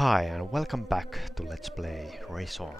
Hi and welcome back to Let's Play Race On.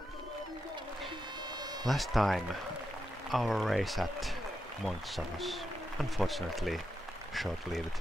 Last time our race at Monza was unfortunately short-lived.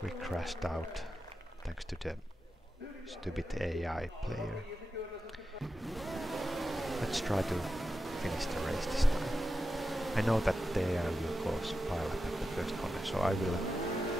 We crashed out thanks to the stupid AI player. Let's try to finish the race this time. I know that the AI will cause pile up at the first corner, so I will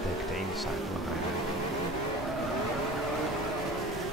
take the inside line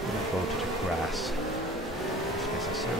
and go to the grass if necessary.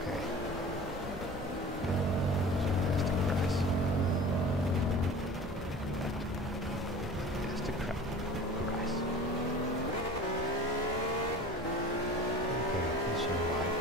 Okay. So there's the grass. There's the cra grass. Okay, this is right.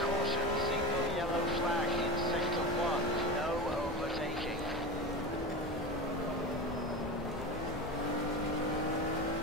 Caution, single yellow flag in sector one. No overtaking.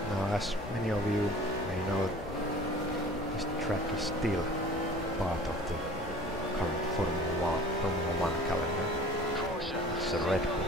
Now, as many of you may know, this track is still part of the current Formula One, Formula One calendar. It's a Red Bull.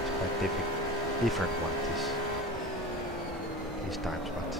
It's quite different one this these times, but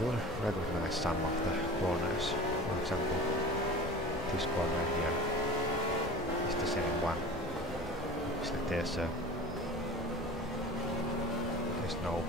will recognize some of the corners. For example, this corner here is the same one. So there's a there's no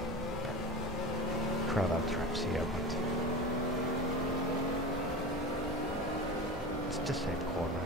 gravel traps here, but it's the same corner.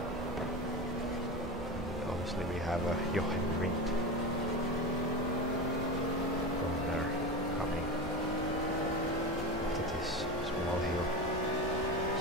Obviously we have a Jochen Rindt this small hill.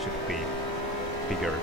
Should be bigger.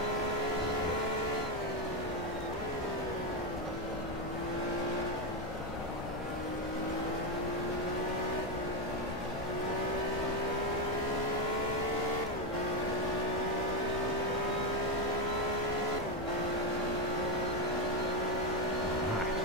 Alright.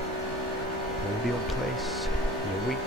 Podium place. Here we go.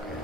Okay.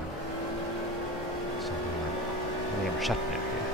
Something like Shatner here.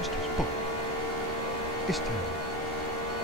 Mr. Spock. Is there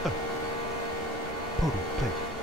a podium place?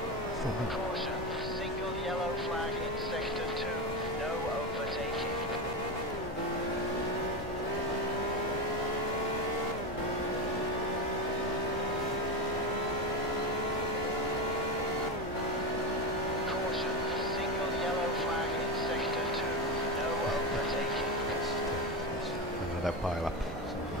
Another pile up somewhere.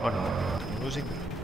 Oh no, I'm losing.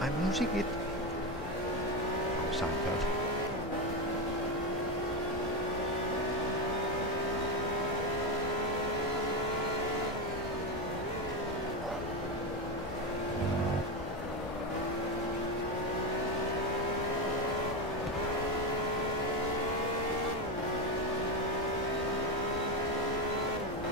I'm losing it. Oh, Seinfeld.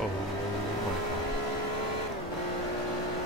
Oh my god.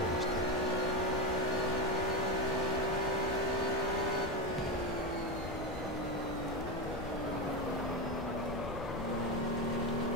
Almost dead.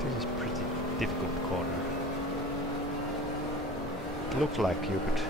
This is pretty difficult corner. It looked like you could do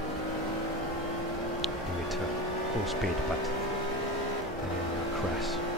it uh, full speed, but then you crash.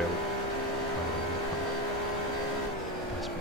Computer probably can pass me.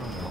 Oh no.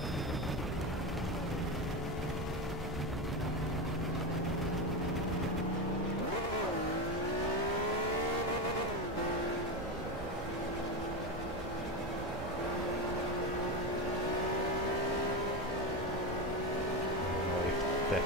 know if the,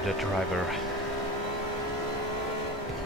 the driver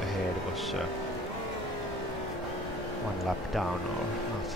ahead was uh, one lap down or not.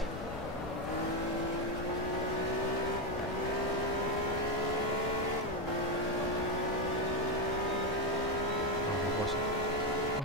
No, it wasn't.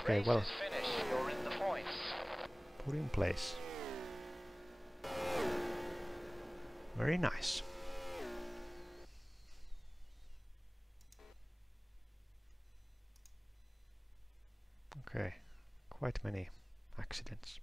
Okay, well, is. You're in the points. put in place. Very nice. Okay, quite many accidents.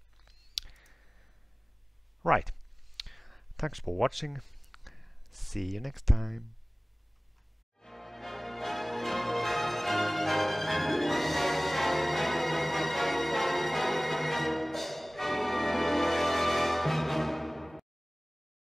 Right. Thanks for watching. See you next time.